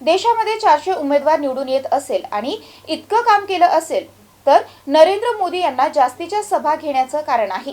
देशामध्ये चारशे उमेदवार निवडून येत असेल आणि इतकं काम केलं असेल तर नरेंद्र मोदी यांना जास्तीच्या सभा घेण्याचं कारण आहे.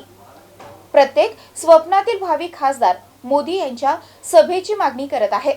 प्रत्येक स्वप्नातील भावी खासदार मोदी यांच्या सभेची मागणी करत आहे.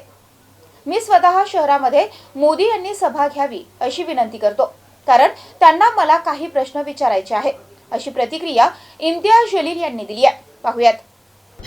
मी स्वतः शहरामध्ये मोदी यांनी सभा घ्यावी अशी विनंती करतो कारण त्यांना मला काही प्रश्न विचारायचे आहे अशी प्रतिक्रिया इम्तियाज जलील यांनी दिली आहे. पाहुयात.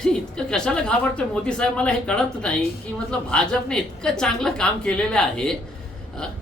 इतकं कशाला घाबरते मोदी साहेब मला हे कळत नाही की मतलब भाजपने इतकं चांगलं काम केलेलं आहे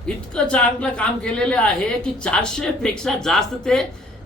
इतकं चांगलं काम केलेलं आहे की चारशे पेक्षा जास्त ते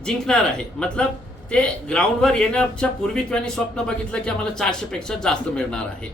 जिंकणार आहे. मतलब ते ग्राउंडवर येण्याच्या पूर्वी त्यांनी स्वप्न बघितलं की आम्हाला चारशे पेक्षा जास्त मिळणार आहे.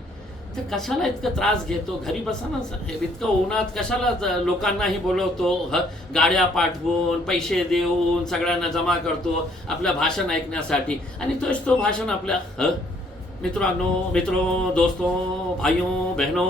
तर कशाला इतकं त्रास घेतो? घरी बसा ना साहेब. इतकं उन्हात कशाला लोकांनाही बोलवतो? ह गाड्या पाठवून पैसे देऊन सगळ्यांना जमा करतो आपलं भाषण ऐकण्यासाठी. आणि तोच तो भाषण आपल्या ह मित्रांनो मित्रो दोस्तो भाईओ बहनो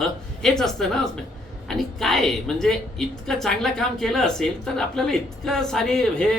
ह हेच असतं ना असं आणि काय म्हणजे इतकं चांगलं काम केलं असेल तर आपल्याला इतकं सारे हे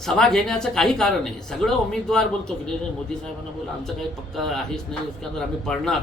सभा घेण्याचं काही कारण नाही. सगळं उमेदवार बोलतो की नाही मोदी साहेबांना बोला आमचं काही पक्का आहेच नाही उसके आम्ही पडणार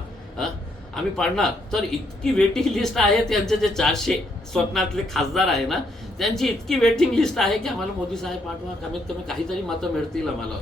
आम्ही पडणार. तर इतकी वेटिंग लिस्ट आहे त्यांचे जे चारशे स्वप्नातले खासदार आहे ना त्यांची इतकी वेटिंग लिस्ट आहे की आम्हाला मोदी साहेब पाठवा कमीत कमी काहीतरी मतं मिळतील आम्हाला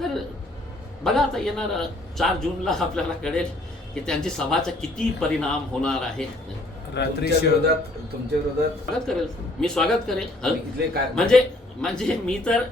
तर बघा आता येणार चार जूनला आपल्याला कळेल की त्यांची सभाचा किती परिणाम होणार आहे. रात्री विरोधात तुमच्या विरोधात स्वागत करेल. मी स्वागत करेल म्हणजे म्हणजे मी तर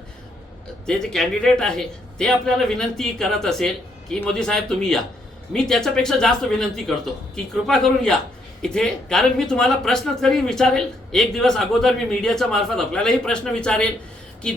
ते जे कॅन्डिडेट आहे ते आपल्याला विनंती करत असेल की मोदी साहेब तुम्ही या. मी त्याच्यापेक्षा जास्त विनंती करतो की कृपा करून या. इथे कारण मी तुम्हाला प्रश्न तरी विचारेल. एक दिवस अगोदर मी मीडियाच्या मार्फत आपल्यालाही प्रश्न विचारेल की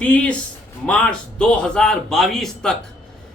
30 मार्च 2022 तक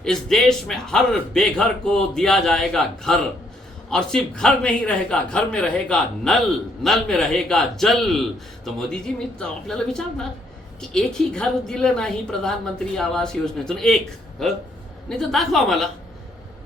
इस देश में हर बेघर को दिया जाएगा घर और सिर्फ घर नहीं रहेगा घर में रहेगा नल नल में रहेगा जल। तो मोदी जी मी त- आपल्याला विचारणार की एकही घर दिलं नाही प्रधानमंत्री आवास योजनेतून एक नाही तर दाखवा मला.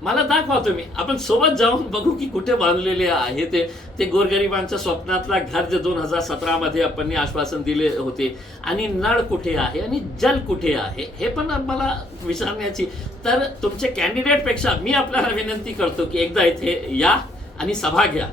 मला दाखवा तुम्ही. आपण सोबत जाऊन बघू की कुठे बांधलेले आहे ते. ते गोरगरिबांच्या स्वप्नातला घर जे दोन हजार सतरामध्ये आपण आश्वासन दिले होते. आणि नळ कुठे आहे आणि जल कुठे आहे हे पण मला विचारण्याची. तर तुमचे कॅन्डिडेटपेक्षा मी आपल्याला विनंती करतो की एकदा इथे या आणि सभा घ्या.